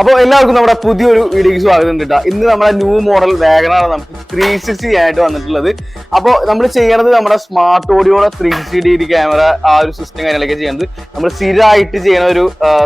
അപ്പോൾ എല്ലാവർക്കും നമ്മുടെ പുതിയൊരു വീഡിയോയ്ക്ക് സ്വാഗതം കിട്ടാം ഇന്ന് നമ്മുടെ ന്യൂ മോഡൽ വേഗനാണ് നമുക്ക് ത്രീ സിക്സ്റ്റി ആയിട്ട് വന്നിട്ടുള്ളത്. അപ്പോൾ നമ്മൾ ചെയ്യണത് നമ്മുടെ സ്മാർട്ട് ഓഡിയോയുടെ ത്രീ സിക്സ്റ്റി ഡിഗ്രി ക്യാമറ ആ ഒരു സിസ്റ്റം കാര്യങ്ങളൊക്കെ ചെയ്യുന്നത്. നമ്മൾ സ്ഥിരമായിട്ട് ചെയ്യുന്ന ഒരു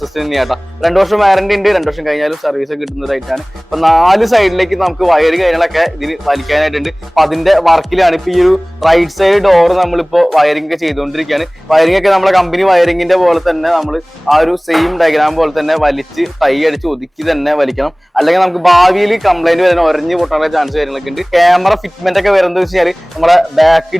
സിസ്റ്റം തന്നെയാട്ടോ രണ്ടു വർഷം വാറന്റി ഉണ്ട് രണ്ടു വർഷം കഴിഞ്ഞാലും സർവീസ് കിട്ടുന്നതായിട്ടാണ് അപ്പൊ നാല് സൈഡിലേക്ക് നമുക്ക് വയറ് കാര്യങ്ങളൊക്കെ ഇതിന് വലിക്കാനായിട്ടുണ്ട്. അപ്പൊ അതിന്റെ വർക്കിലാണ് ഇപ്പൊ ഈ ഒരു റൈറ്റ് സൈഡ് ഡോർ നമ്മളിപ്പോ വയറിംഗ് ഒക്കെ ചെയ്തുകൊണ്ടിരിക്കുകയാണ്. വയറിംഗ് ഒക്കെ നമ്മളെ കമ്പനി വയറിംഗിന്റെ പോലെ തന്നെ നമ്മൾ ആ ഒരു സെയിം ഡയഗ്രാം പോലെ തന്നെ വലിച്ച് ടൈ അടിച്ച് ഒതുക്കി തന്നെ വലിക്കണം അല്ലെങ്കിൽ നമുക്ക് ഭാവിയിൽ കംപ്ലൈന്റ് വരുന്ന ഒരഞ്ഞു പൊട്ടാനുള്ള ചാൻസ് കാര്യങ്ങളൊക്കെ ഉണ്ട് ക്യാമറ ഫിറ്റ്മെന്റ് ഒക്കെ വരുന്നത് വെച്ചാൽ നമ്മുടെ ബാക്ക്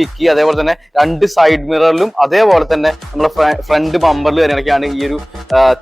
ഡിക്കി അതേപോലെ തന്നെ രണ്ട് സൈഡ് മിററിലും അതേപോലെ തന്നെ നമ്മുടെ ഫ്രണ്ട് ബമ്പറിൽ കാര്യങ്ങളൊക്കെയാണ് ഈ ഒരു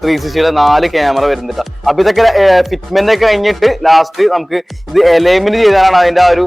ത്രീ സിക്സ്റ്റിയുടെ നാല് ക്യാമറ വരുന്നത്. അപ്പൊ ഇതൊക്കെ ഫിറ്റ്മെന്റ് ഒക്കെ കഴിഞ്ഞിട്ട് ലാസ്റ്റ് നമുക്ക് ഇത് അലൈൻമെന്റ് ചെയ്താലാണ് അതിന്റെ ആ ഒരു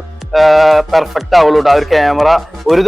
പെർഫെക്റ്റ് ആവുള്ളൂ. ആ ഒരു ക്യാമറ ഒരു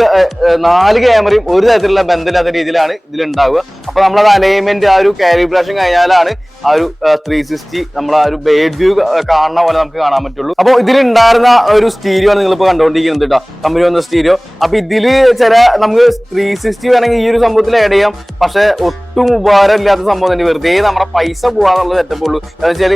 നാല് ക്യാമറയും ഒരു തരത്തിലുള്ള ബന്ധമില്ലാത്ത രീതിയിലാണ് ഇതിൽ ഉണ്ടാവുക നമ്മൾ നമ്മളത് അലൈൻമെന്റ് ആ ഒരു കാലിബ്രേഷൻ കഴിഞ്ഞാലാണ് ആ ഒരു ത്രീ സിക്സ്റ്റി നമ്മൾ ആ ഒരു ബേഡ് വ്യൂ കാണുന്ന പോലെ നമുക്ക് കാണാൻ പറ്റുള്ളൂ. അപ്പൊ ഇതിലുണ്ടായിരുന്ന ഒരു സ്റ്റീരിയോ ആണ് നിങ്ങളിപ്പോ കണ്ടുകൊണ്ടിരിക്കുന്നത് കേട്ടോ കമ്പനി വന്ന സ്റ്റീരിയോ അപ്പൊ ഇതിൽ ചില നമുക്ക് ത്രീ സിക്സ്റ്റി വേണമെങ്കിൽ ഈ ഒരു സംഭവത്തിൽ ആഡ് ചെയ്യാം. പക്ഷെ ഒട്ടും ഉപകാരമില്ലാത്ത സംഭവം തന്നെ. വെറുതെ നമ്മുടെ പൈസ പോകാന്നുള്ള സെറ്റപ്പ് എന്താ എന്ന് വെച്ചാൽ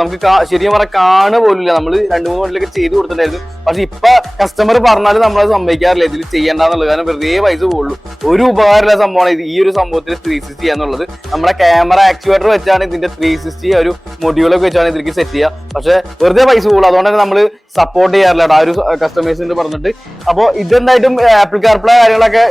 നമുക്ക് ശരിക്കും പറഞ്ഞാൽ കാണുക പോലില്ല നമ്മൾ രണ്ട് മൂന്ന് കൊല്ലൊക്കെ ചെയ്ത് കൊടുത്തിട്ടുണ്ടായിരുന്നു. പക്ഷെ ഇപ്പൊ കസ്റ്റമർ പറഞ്ഞാലും നമ്മളത് സമ്മതിക്കാറില്ല. ഇതിൽ ചെയ്യണ്ടെന്നുള്ളത് കാരണം വെറുതെ പൈസ പോകുള്ളൂ ഒരു ഉപകാരമില്ല സംഭവമാണ് ഇത്. ഈ ഒരു സംഭവത്തിൽ ത്രീ സിക്സ്റ്റി എന്നുള്ളത്. നമ്മുടെ ക്യാമറ ആക്ടിവേറ്റർ വെച്ചാണ് ഇതിന്റെ ത്രീ സിക്സ്റ്റി ഒരു മൊഡ്യൂളൊക്കെ വെച്ചാണ് ഇതിലേക്ക് സെറ്റ് ചെയ്യുക. പക്ഷെ വെറുതെ പൈസ പോകുള്ളൂ അതുകൊണ്ട് നമ്മൾ സപ്പോർട്ട് ചെയ്യാറില്ല. ആ ഒരു കസ്റ്റമേഴ്സിന് പറഞ്ഞിട്ട്. അപ്പോൾ ഇതെന്തായിട്ടും ആപ്പിൾ കാർപ്ലേ കാര്യങ്ങളൊക്കെ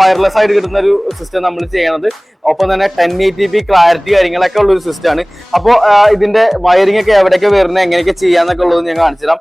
വയർലെസ് ആയിട്ട് കിട്ടുന്ന ഒരു സിസ്റ്റം നമ്മൾ ചെയ്യണത്. ഒപ്പം തന്നെ ടെൻ എയ്റ്റി പി ക്ലാരിറ്റി കാര്യങ്ങളൊക്കെ ഉള്ള ഒരു സിസ്റ്റം ആണ്. അപ്പോൾ ഇതിന്റെ വയറിംഗ് ഒക്കെ എവിടെയൊക്കെ വരുന്നത് എങ്ങനെയൊക്കെ ചെയ്യാന്നൊക്കെ ഉള്ളത് ഞാൻ കാണിച്ചു തരാം.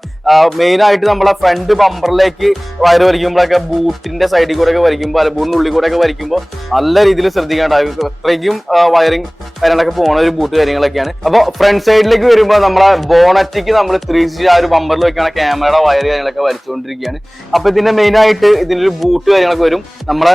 മെയിൻ ആയിട്ട് നമ്മളെ ഫ്രണ്ട് ബമ്പറിലേക്ക് വയർ വരയ്ക്കുമ്പോഴൊക്കെ ബൂട്ടിന്റെ സൈഡിൽ കൂടെ ഒക്കെ വരയ്ക്കുമ്പോൾ അല്ല ബൂട്ടിന്റെ ഉള്ളിൽ കൂടെ ഒക്കെ വരയ്ക്കുമ്പോൾ നല്ല രീതിയിൽ ശ്രദ്ധിക്കേണ്ട. അത്രയ്ക്കും വയറിംഗ് കാര്യങ്ങളൊക്കെ പോണ ഒരു ബൂട്ട് കാര്യങ്ങളൊക്കെയാണ്. അപ്പോൾ ഫ്രണ്ട് സൈഡിലേക്ക് വരുമ്പോൾ നമ്മളെ ബോണറ്റിക്ക് നമ്മൾ ത്രീ സി ആ ഒരു ബമ്പറിൽ വെക്കാണ് ക്യാമറയുടെ വയർ കാര്യങ്ങളൊക്കെ വരച്ചുകൊണ്ടിരിക്കുകയാണ് അപ്പൊ ഇതിന്റെ മെയിൻ ആയിട്ട് ഇതിന്റെ ഒരു ബൂട്ട് കാര്യങ്ങളൊക്കെ വരും. നമ്മളെ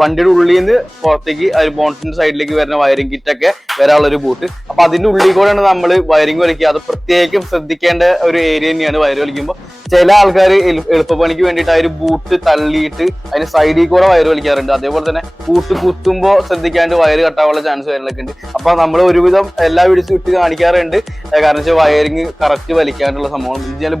വണ്ടിയുടെ ഉള്ളിൽ നിന്ന് പുറത്തേക്ക് ആ ഒരു ബോണറ്റിന്റെ സൈഡിലേക്ക് വരുന്ന വയറിംഗ് കിറ്റ് ഒക്കെ വരാനുള്ള ഒരു ബൂട്ട് അപ്പൊ അതിന്റെ ഉള്ളിൽ കൂടെയാണ് നമ്മൾ വയറിംഗ് വലിക്കുക. അത് പ്രത്യേകം ശ്രദ്ധിക്കേണ്ട ഒരു ഏരിയ തന്നെയാണ് വയർ വലിക്കുമ്പോൾ ചില ആൾക്കാർ എളുപ്പപ്പണിക്ക് വേണ്ടിയിട്ട് ആ ഒരു ബൂട്ട് തള്ളിയിട്ട് അതിന് സൈഡിൽ കൂടെ വയർ വലിക്കാറുണ്ട്. അതേപോലെ തന്നെ ബൂട്ട് കുത്തുമ്പോൾ ശ്രദ്ധിക്കാണ്ട് വയർ കട്ടാവാനുള്ള ചാൻസ് കാര്യങ്ങളൊക്കെ ഉണ്ട്. അപ്പൊ നമ്മൾ ഒരുവിധം എല്ലാ വീഡിയോസും ഇട്ട് കാണിക്കാറുണ്ട്. കാരണം വെച്ചാൽ വയറിങ് കറക്റ്റ് വലിക്കാനുള്ള സംഭവം. എന്ന്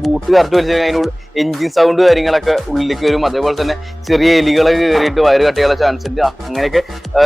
ബൂട്ട് കറക്റ്റ് വലിച്ചു കഴിഞ്ഞാൽ അതിനുള്ള എഞ്ചിൻ സൗണ്ട് കാര്യങ്ങളൊക്കെ ഉള്ളിലേക്ക് വരും. അതേപോലെ തന്നെ ചെറിയ എലികളൊക്കെ കയറിയിട്ട് വയറ് കട്ടിയുള്ള ചാൻസ് ഉണ്ട്. അങ്ങനെയൊക്കെ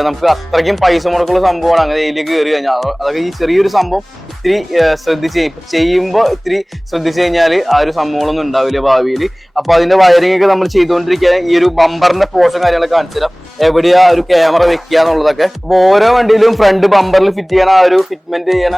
നമുക്ക് നമുക്ക് അത്രയ്ക്കും പൈസ മുടക്കുള്ള സംഭവമാണ്. അങ്ങനെ ഇതിലേക്ക് കയറി കഴിഞ്ഞാൽ അത് അതൊക്കെ ഈ ചെറിയൊരു സംഭവം ഇത്തിരി ശ്രദ്ധിച്ച് ഇപ്പൊ ചെയ്യുമ്പോൾ ഇത്തിരി ശ്രദ്ധിച്ചു കഴിഞ്ഞാൽ ആ ഒരു സംഭവങ്ങളൊന്നും ഉണ്ടാവില്ല ഭാവിയിൽ. അപ്പൊ അതിന്റെ വയറിംഗ് ഒക്കെ നമ്മൾ ചെയ്തുകൊണ്ടിരിക്കാൻ ഈ ഒരു ബമ്പറിന്റെ പോഷൻ കാര്യങ്ങളൊക്കെ കാണിച്ചു തരാം. എവിടെയാ ഒരു ക്യാമറ വെക്കുക എന്നുള്ളതൊക്കെ. അപ്പൊ ഓരോ വണ്ടിയിലും ഫ്രണ്ട് ബമ്പറിൽ ഫിറ്റ് ചെയ്യണ ആ ഒരു ഫിറ്റ്മെന്റ് ചെയ്യണ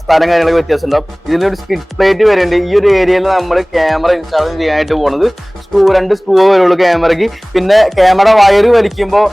സ്ഥലം കാര്യങ്ങളൊക്കെ വ്യത്യാസം ഉണ്ടാവും ഇതിലൊരു സ്കിറ്റ് പ്ലേറ്റ് വരുന്നുണ്ട് ഈ ഒരു ഏരിയയിൽ നമ്മൾ ക്യാമറ ഇൻസ്റ്റാൾ ചെയ്യാനായിട്ട് പോണത് സ്ക്രൂ രണ്ട് സ്ക്രൂ വരുള്ളൂ ക്യാമറയ്ക്ക് പിന്നെ ക്യാമറ വയർ വലിക്കുമ്പോൾ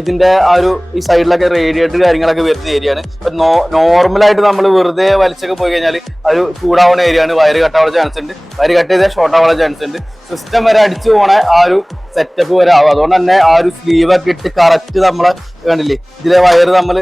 ഇതിന്റെ ആ ഒരു ഈ സൈഡിലൊക്കെ റേഡിയേറ്റർ കാര്യങ്ങളൊക്കെ വരുന്ന ഏരിയ ആണ്. നോ നോർമൽ ആയിട്ട് നമ്മൾ വെറുതെ വലിച്ചൊക്കെ പോയി കഴിഞ്ഞാൽ അത് ചൂടാവുന്ന ഏരിയ ആണ്. വയറ് കട്ടാവുള്ള ചാൻസ് ഉണ്ട്. വയറ് കട്ട് ചെയ്താൽ ഷോർട്ട് ആവാനുള്ള ചാൻസ് ഉണ്ട്. സിസ്റ്റം വരെ അടിച്ചു പോണ ആ ഒരു സെറ്റപ്പ് വരെ ആവും. അതുകൊണ്ട് തന്നെ ആ ഒരു സ്ലീവ് ഒക്കെ ഇട്ട് കറക്റ്റ് നമ്മളെ കണ്ടില്ലേ? ഇതിലെ വയറ് നമ്മൾ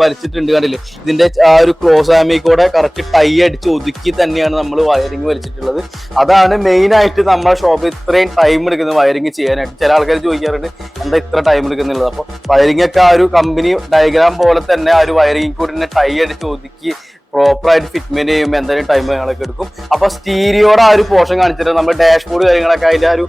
വലിച്ചിട്ടുണ്ട് കണ്ടില്ലേ? ഇതിന്റെ ആ ഒരു ക്ലോസ് ആമി കൂടെ കറക്റ്റ് ടൈ അടിച്ച് ഒതുക്കി തന്നെയാണ് നമ്മൾ വയറിങ് വലിച്ചിട്ടുള്ളത്. അതാണ് മെയിൻ ആയിട്ട് നമ്മളെ ഷോപ്പ് ഇത്രയും ടൈം എടുക്കുന്നത് വയറിങ് ചെയ്യാനായിട്ട്. ചില ആൾക്കാർ ചോദിക്കാറുണ്ട് എന്താ ഇത്ര ടൈം എടുക്കുന്നുള്ളത്? അപ്പോൾ വയറിംഗ് ഒക്കെ ആ ഒരു കമ്പനി ഡയഗ്രാം പോലെ തന്നെ ആ ഒരു വയറിംഗ് കൂടി തന്നെ ടൈ അടിച്ച് ഒതുക്കി പ്രോപ്പർ ആയിട്ട് ഫിറ്റ്മെന്റ് ചെയ്യുമ്പോൾ എന്തായാലും ടൈം കാര്യങ്ങളൊക്കെ എടുക്കും. അപ്പൊ സ്റ്റീരിയോടെ ആ ഒരു പോർഷൻ കാണിച്ചിട്ട് നമ്മൾ ഡാഷ്ബോർഡ് കാര്യങ്ങളൊക്കെ അതിന്റെ ആ ഒരു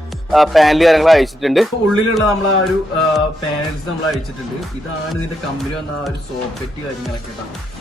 പാനൽ കാര്യങ്ങൾ അയച്ചിട്ടുണ്ട്. ഉള്ളിലുള്ള നമ്മൾ ആ ഒരു പാനൽസ് നമ്മൾ അയച്ചിട്ടുണ്ട്. ഇതാണ് ഇതിന്റെ കമ്പനി വന്ന ആ ഒരു സോക്കറ്റ് കാര്യങ്ങളൊക്കെ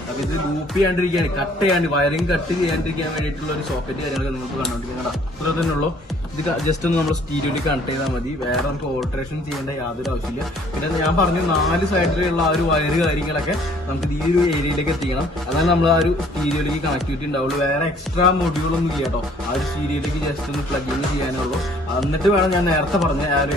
അപ്പൊ ഇത് ലൂപ്പ് ചെയ്യാണ്ടിരിക്കുകയാണ്. കട്ട് ചെയ്യാണ്ട് വയറിംഗ് കട്ട് ചെയ്യാണ്ടിരിക്കാൻ വേണ്ടിയിട്ടുള്ള ഒരു സോക്കറ്റ് കാര്യങ്ങളൊക്കെ നിങ്ങൾക്ക് കണ്ടോണ്ടിരിക്കുന്നത് അത്ര തന്നെ ഉള്ളൂ. ഇത് ജസ്റ്റ് ഒന്ന് നമ്മൾ സ്റ്റീരിയോയിൽ കണക്ട് ചെയ്താൽ മതി. വേറെ നമുക്ക് ഓൾട്ടറേഷൻ ചെയ്യേണ്ട യാതൊരു ആവശ്യമില്ല. പിന്നെ ഞാൻ പറഞ്ഞു നാല് സൈഡിലുള്ള ആ ഒരു വയറ് കാര്യങ്ങളൊക്കെ നമുക്ക് ഈ ഒരു ഏരിയയിലേക്ക് എത്തിക്കണം. അതാണ് നമ്മൾ ആ ഒരു സ്റ്റീരിയോയിലേക്ക് കണക്ടിവിറ്റി ഉണ്ടാവുള്ളൂ. വേറെ എക്സ്ട്രാ മൊഡ്യൂളൊന്നും ഇല്ല കേട്ടോ. ആ ഒരു സ്റ്റീരിയോയിലേക്ക് ജസ്റ്റ് ഒന്ന് പ്ലഗ് ഇൻ ചെയ്യാനുള്ളൂ എന്നിട്ട് വേണം ഞാൻ നേരത്തെ പറഞ്ഞ ആ ഒരു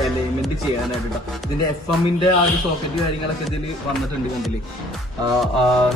അലൈൻമെന്റ് ചെയ്യാനായിട്ട്. ട്ടോ. ഇതിന്റെ എഫ് എമ്മിന്റെ ആ ഒരു സോക്കറ്റ് കാര്യങ്ങളൊക്കെ ഇതിൽ വന്നിട്ടുണ്ട് കണ്ടില്ലേ?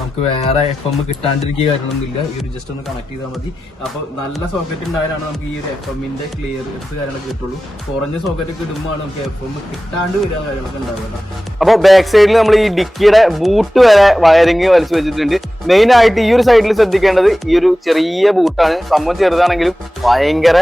നമുക്ക് വേറെ എഫ് എം കിട്ടാണ്ടിരിക്കുക കാര്യങ്ങളൊന്നും ഇല്ല ഈ ഒരു ജസ്റ്റ് ഒന്ന് കണക്ട് ചെയ്താൽ മതി. അപ്പൊ നല്ല സോക്കറ്റ് ഉണ്ടായാലാണ് നമുക്ക് ഈ ഒരു എഫ് എമ്മിന്റെ ക്ലിയർസ് കാര്യങ്ങളൊക്കെ കിട്ടുള്ളൂ. കുറഞ്ഞ സോക്കറ്റ് ഒക്കെ ഇടുമ്പോൾ നമുക്ക് എഫ് എം കിട്ടാണ്ട് വരാൻ കാര്യങ്ങളൊക്കെ ഉണ്ടാവുക അപ്പോൾ ബാക്ക് സൈഡിൽ നമ്മൾ ഈ ഡിക്കിയുടെ ബൂട്ട് വരെ വയറിങ് വലിച്ചു വെച്ചിട്ടുണ്ട്. മെയിൻ ആയിട്ട് ഈ ഒരു സൈഡിൽ ശ്രദ്ധിക്കേണ്ടത് ഈ ഒരു ചെറിയ ബൂട്ടാണ് സംഭവം ചെറുതാണെങ്കിലും ഭയങ്കര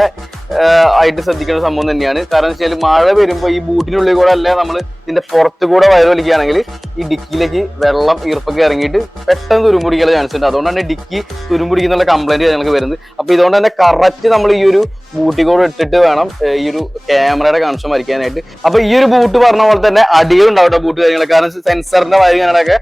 ആയിട്ട് ശ്രദ്ധിക്കേണ്ട സംഭവം തന്നെയാണ്. കാരണം വെച്ചാൽ മഴ വരുമ്പോൾ ഈ ബൂട്ടിനുള്ളിൽ കൂടെ അല്ല നമ്മൾ ഇതിന്റെ പുറത്തു കൂടെ വയറ് വലിക്കുകയാണെങ്കിൽ ഈ ഡിക്കിയിലേക്ക് വെള്ളം ഈർപ്പൊക്കെ ഇറങ്ങിയിട്ട് പെട്ടെന്ന് തുരുമ്പുടിക്കാനുള്ള ചാൻസ് ഉണ്ട്. അതുകൊണ്ടാണ് ഡിക്കി തുരുമ്പുടിക്കുന്നുള്ള കംപ്ലൈന്റ് ഞങ്ങൾക്ക് വരുന്നത്. അപ്പൊ ഇതുകൊണ്ട് തന്നെ കറക്റ്റ് നമ്മൾ ഈ ഒരു ബൂട്ടി കൂടെ ഇട്ടിട്ട് വേണം ഈ ഒരു ക്യാമറയുടെ കണക്ഷൻ വരയ്ക്കാനായിട്ട്. അപ്പൊ ഈ ഒരു ബൂട്ട് പറഞ്ഞ പോലെ തന്നെ അടിയിലുണ്ടാവട്ടെ ബൂട്ട് കാര്യങ്ങളൊക്കെ. കാരണം സെൻസറിന്റെ കാര്യങ്ങളൊക്കെ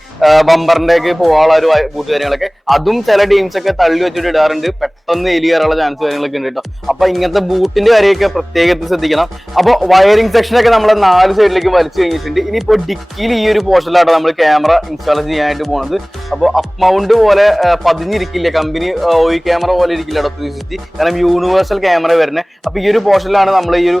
ബമ്പറിന്റെ ഒക്കെ പോകാനുള്ള ഒരു ബൂട്ട് കാര്യങ്ങളൊക്കെ അതും ചില ടീംസ് ഒക്കെ തള്ളി വെച്ചിട്ട് ഇടാറുണ്ട്. പെട്ടെന്ന് എലി കയറാനുള്ള ചാൻസ് കാര്യങ്ങളൊക്കെ ഉണ്ട് കേട്ടോ. അപ്പൊ ഇങ്ങനത്തെ ബൂട്ടിന്റെ കാര്യമൊക്കെ പ്രത്യേകത്തിൽ ശ്രദ്ധിക്കണം. അപ്പൊ വയറിംഗ് സെക്ഷൻ ഒക്കെ നമ്മൾ നാല് സൈഡിലേക്ക് വലിച്ചു കഴിഞ്ഞിട്ടുണ്ട്. ഇനിയിപ്പോ ഡിക്കിയിൽ ഈ ഒരു പോർഷനിലാണ് നമ്മൾ ക്യാമറ ഇൻസ്റ്റാൾ ചെയ്യാനായിട്ട് പോണത്. അപ്പോൾ അപ്മൗണ്ട് പോലെ പതിഞ്ഞിരിക്കില്ല. കമ്പനി ഓയി ക്യാമറ പോലെ ഇരിക്കില്ല ത്രീ സിക്സ്റ്റി കാരണം യൂണിവേഴ്സൽ ക്യാമറ വരുന്നത് അപ്പൊ ഈ ഒരു പോർഷനിലാണ് നമ്മൾ ഈ ഒരു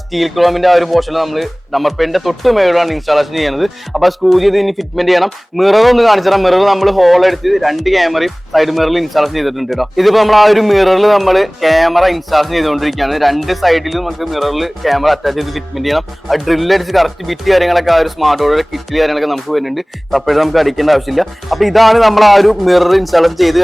സ്റ്റീൽ ക്രോമിന്റെ ആ ഒരു പോർഷനിൽ നമ്മൾ നമ്പർ പെയിന്റെ തൊട്ട് മേളിലാണ് ഇൻസ്റ്റാളേഷൻ ചെയ്യുന്നത്. അപ്പൊ സ്ക്രൂ ചെയ്ത് ഇനി ഫിറ്റ്മെന്റ് ചെയ്യണം. മിറർ ഒന്ന് കാണിച്ചാൽ മിറർ നമ്മൾ ഹോൾ എടുത്ത് രണ്ട് ക്യാമറയും സൈഡ് മിററിൽ ഇൻസ്റ്റാൾ ചെയ്തിട്ടുണ്ട് കേട്ടോ ഇതിപ്പോ നമ്മൾ ആ ഒരു മിററിൽ നമ്മൾ ക്യാമറ ഇൻസ്റ്റാൾ ചെയ്തുകൊണ്ടിരിക്കുകയാണ്. രണ്ട് സൈഡിലും നമുക്ക് മിററിൽ ക്യാമറ അറ്റാച്ച് ചെയ്ത് ഫിറ്റ്മെന്റ് ചെയ്യണം. ആ ഡ്രില്ല് അടിച്ച് കറക്റ്റ് ബിറ്റ് കാര്യങ്ങളൊക്കെ ആ ഒരു സ്മാർട്ട് ബോർഡിലെ കിറ്റ് കാര്യങ്ങളൊക്കെ നമുക്ക് വരുന്നുണ്ട്. സെപ്പറേറ്റ് നമുക്ക് അടിക്കേണ്ട ആവശ്യമില്ല. അപ്പൊ ഇതാണ് നമ്മൾ ആ ഒരു മിറർ ഇൻസ്റ്റാൾ ചെയ്ത്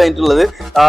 കഴിഞ്ഞിട്ടുള്ളത്.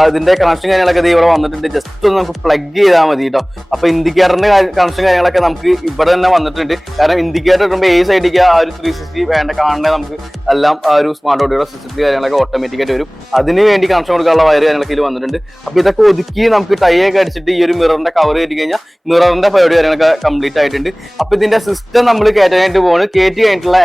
ഇതിന്റെ കണക്ഷൻ കാര്യങ്ങളൊക്കെ ഇവിടെ വന്നിട്ടുണ്ട്. ജസ്റ്റ് ഒന്ന് നമുക്ക് പ്ലഗ് ചെയ്താൽ മതി കേട്ടോ അപ്പൊ ഇൻഡിക്കേറ്ററിന്റെ കണക്ഷൻ കാര്യങ്ങളൊക്കെ നമുക്ക് ഇവിടെ തന്നെ വന്നിട്ടുണ്ട്. കാരണം ഇൻഡിക്കേറ്റർ ഇടുമ്പോൾ ഏത് സൈഡിലേക്ക് ആ ഒരു ത്രീ സിക്സ്റ്റി വേണ്ട കാണണേ നമുക്ക് എല്ലാം ആ ഒരു സ്മാർട്ട് ബോർഡിയുടെ സിസ്റ്റത്തിൽ കാര്യങ്ങളൊക്കെ ഓട്ടോമാറ്റിക് ആയിട്ട് വരും. അതിന് വേണ്ടി കണക്ഷൻ കൊടുക്കാനുള്ള വയർ കാര്യങ്ങളൊക്കെ ഇതിൽ വന്നിട്ടുണ്ട്. അപ്പൊ ഇതൊക്കെ ഒതുക്കി നമുക്ക് ടൈ ഒക്കെ അടിച്ചിട്ട് ഈ ഒരു മിററിന്റെ കവർ കയറ്റി കഴിഞ്ഞാൽ മിററിന്റെ പരിപാടി കാര്യങ്ങളൊക്കെ കംപ്ലീറ്റ് ആയിട്ടുണ്ട്. അപ്പൊ ഇതിന്റെ സിസ്റ്റം നമ്മൾ കയറ്റാനായിട്ട് പോകുന്നത് കയറ്റി കഴിഞ്ഞിട്ടുള്ള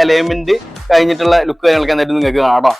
അലൈൻമെന്റ് കഴിഞ്ഞിട്ടുള്ള ലുക്ക് കാര്യങ്ങളൊക്കെ എന്തായിട്ട് നിങ്ങൾക്ക് കാണാം.